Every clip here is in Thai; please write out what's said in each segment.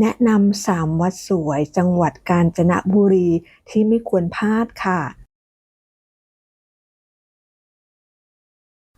แนะนำสามวัดสวยจังหวัดกาญจนบุรีที่ไม่ควรพลาดค่ะ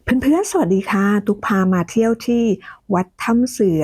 เพื่อนๆ สวัสดีค่ะ ตุกพามาเที่ยวที่วัดถ้ำเสือ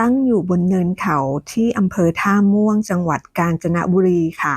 ตั้งอยู่บนเนินเขาที่อำเภอท่าม่วงจังหวัดกาญจนบุรีค่ะ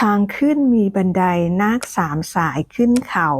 ทางขึ้นมีบันไดนาคสามสายขึ้นเขา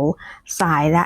สายละ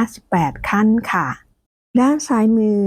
158 ขั้นค่ะ ด้านซ้ายมือ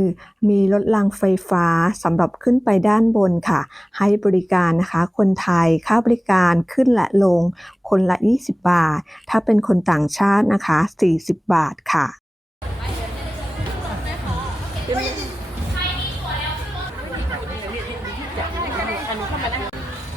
มีรถรางไฟฟ้าสำหรับขึ้นไปด้านบนค่ะ ให้บริการนะคะคนไทยค่าบริการขึ้นและลงคนละ 20 บาท ถ้าเป็นคนต่างชาตินะคะ 40 บาทค่ะ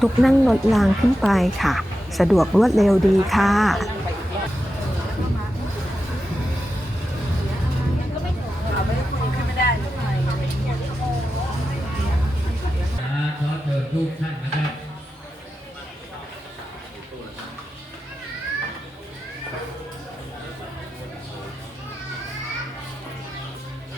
ตุกนั่งรถรางขึ้นไปค่ะ สะดวกรวดเร็วดีค่ะนะ ทุกท่านนะครับ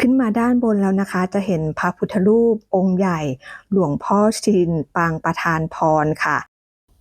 ขึ้นมาด้านบนแล้วนะคะ จะเห็นพระพุทธรูป องค์ใหญ่ หลวงพ่อชิน ปางประธานพรค่ะ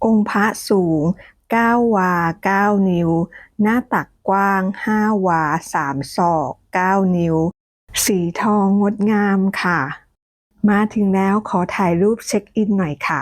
องค์พระสูง 9 วา 9 นิ้ว หน้าตักกว้าง 5 วา 3 ศอก 9 นิ้ว สีทองงดงามค่ะ มาถึงแล้วขอถ่ายรูปเช็คอินหน่อยค่ะ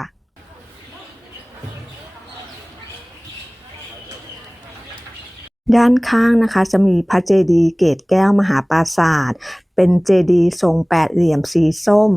ด้านข้างนะคะจะมีพระเจดีย์เกตแก้วมหาปราศาสตร์เป็นเจดีย์ทรงแปดเหลี่ยมสีส้ม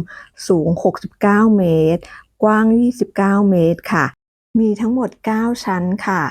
สูง 69 เมตร กว้าง 29 เมตรค่ะ มีทั้งหมด 9 ชั้นค่ะ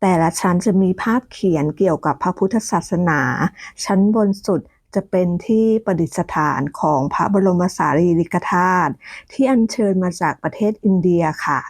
แต่ละชั้นจะมีภาพเขียนเกี่ยวกับพระพุทธศาสนา ชั้นบนสุด จะเป็นที่ประดิษฐานของพระบรมสารีริกธาตุที่อัญเชิญมาจากประเทศอินเดียค่ะ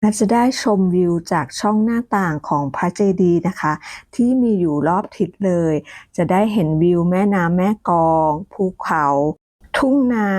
และจะได้ชมวิวจากช่องหน้าต่างของพระเจดีย์นะคะ ที่มีอยู่รอบทิศเลย จะได้เห็นวิวแม่น้ำแม่กอง ภูเขา ทุ่งนา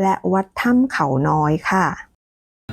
และวัดถ้ำเขาน้อยค่ะ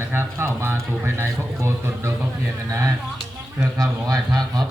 นะครับเข้ามาสู่ภายในพระโบสถโดยพร้อมเพียงนะ เพื่อเข้ามาไหว้พระขอถอนกับหลวง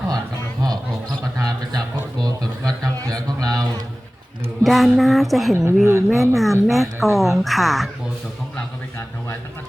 พ่อ ด้านหน้าจะเห็นวิวแม่น้ำแม่กองค่ะพระอุโบสถ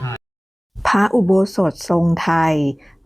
ทานพระอุโบสถทรงไทย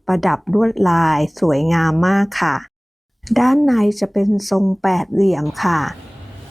ประดับลวดลายสวยงามมากค่ะ ด้านในจะเป็นทรงแปดเหลี่ยมค่ะ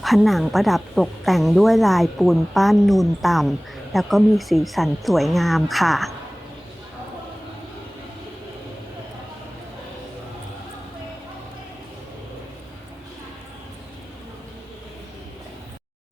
ผนังประดับตกแต่งด้วยลายปูนปั้นนูนต่ำแล้วก็มีสีสันสวยงามค่ะ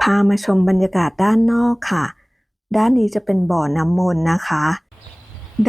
พามาชมบรรยากาศด้านนอกค่ะ ด้านนี้จะเป็นบ่อน้ำมนต์นะคะ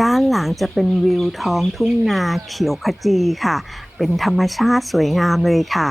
ด้านหลังจะเป็นวิวท้องทุ่งนาเขียวขจีค่ะ เป็นธรรมชาติสวยงามเลยค่ะ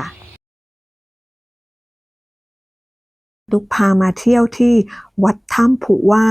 ลุกพามาเที่ยวที่วัดถ้ำผุว่า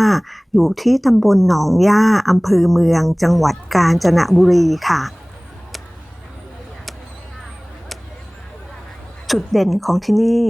อยู่ที่ตำบลหนองย่าอำเภอเมือง จังหวัดกาญจนบุรีค่ะ จุดเด่นของที่นี่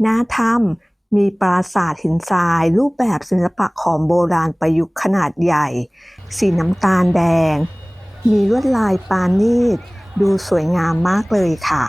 หน้าถ้ำ มีปราสาทหินทราย รูปแบบศิลปะของโบราณประยุกต์ขนาดใหญ่ สีน้ำตาลแดง มีลวดลายปานีตดูสวยงามมากเลยค่ะ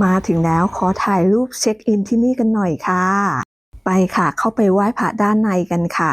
มาถึงแล้วขอถ่ายรูปเช็คอินที่นี่กันหน่อยค่ะ ไปค่ะเข้าไปไหว้พระด้านในกันค่ะ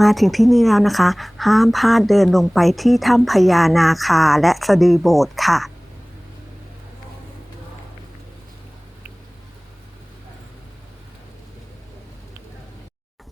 มาถึงที่นี่แล้วนะคะ ห้ามพลาดเดินลงไปที่ถ้ำพญานาคาและสะดือโบสถ์ค่ะ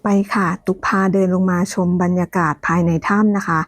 ไปค่ะ ตุกพาเดินลงมาชมบรรยากาศภายในถ้ำนะคะ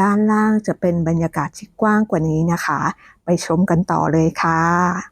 ด้านล่างจะเป็นบรรยากาศที่กว้างกว่านี้นะคะ ไปชมกันต่อเลยค่ะ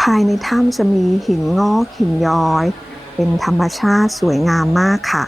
ภายในถ้ำจะมีหินงอกหินย้อย เป็นธรรมชาติสวยงามมากค่ะ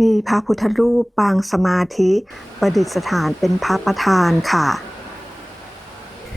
มีพระพุทธรูปปางสมาธิประดิษฐานเป็นพระประธานค่ะ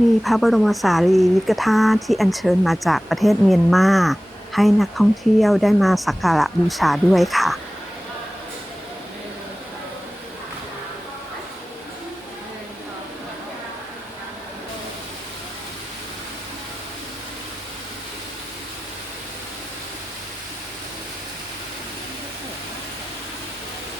มีพระบรมสารีริกธาตุที่อัญเชิญมาจากประเทศเมียนมาให้นักท่องเที่ยวได้มาสักการะบูชาด้วยค่ะ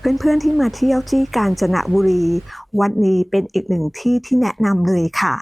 เพื่อนๆที่มาเที่ยวที่กาญจนบุรี วัดนี้เป็นอีกหนึ่งที่ที่แนะนำเลยค่ะ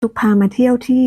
ตุกพามาเที่ยวที่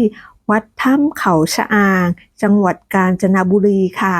วัดถ้ำเขาชะอาง จังหวัดกาญจนบุรีค่ะ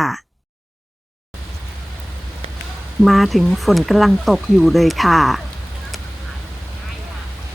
มาถึงฝนกำลังตกอยู่เลยค่ะ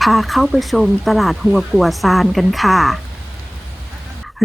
พาเข้าไปชมตลาดหัวกัวซานกันค่ะ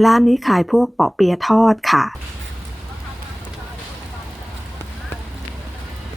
ร้านนี้ขายพวกเปาะเปียทอดค่ะ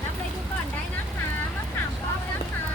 รับเลยดูก่อนได้นะคะมะขามป้อมนะคะ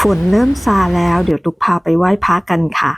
ฝนเริ่มซาแล้ว เดี๋ยวตุกพาไปไหว้พระกันค่ะ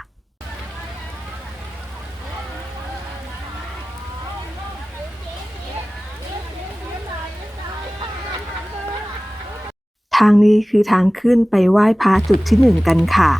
ทางนี้คือทางขึ้นไปไหว้พระจุดที่หนึ่งกันค่ะ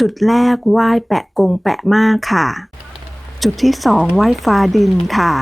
จุดแรกไหว้แปะกงแปะมากค่ะ จุดที่สองไหว้ฟ้าดินค่ะ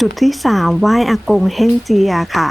จุดที่สามไหว้อากงเฮ่งเจียค่ะ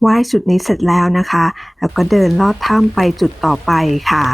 ไหว้จุดนี้เสร็จแล้วนะคะ แล้วก็เดินลอดถ้ำไปจุดต่อไปค่ะ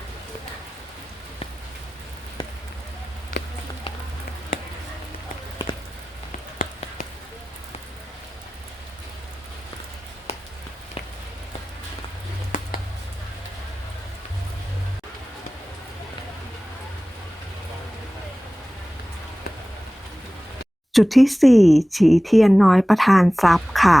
จุดที่ 4 ฉีเทียนน้อยประธานทรัพย์ค่ะ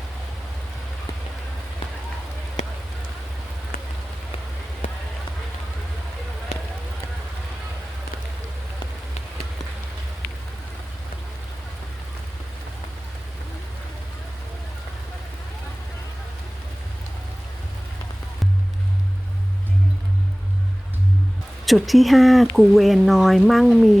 จุดที่ 5 กูเวนน้อยมั่งมี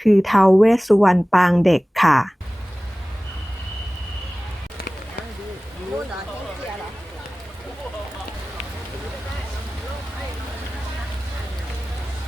คือเทาวเวสสุวรรณปางเด็กค่ะ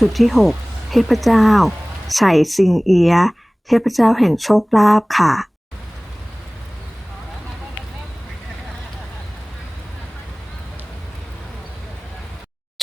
จุดที่ 6 เทพเจ้าไฉสิงเอียะเทพเจ้าแห่งโชคลาภค่ะ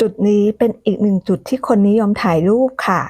จุดนี้เป็นอีกหนึ่งจุดที่คนนิยมถ่ายรูปค่ะ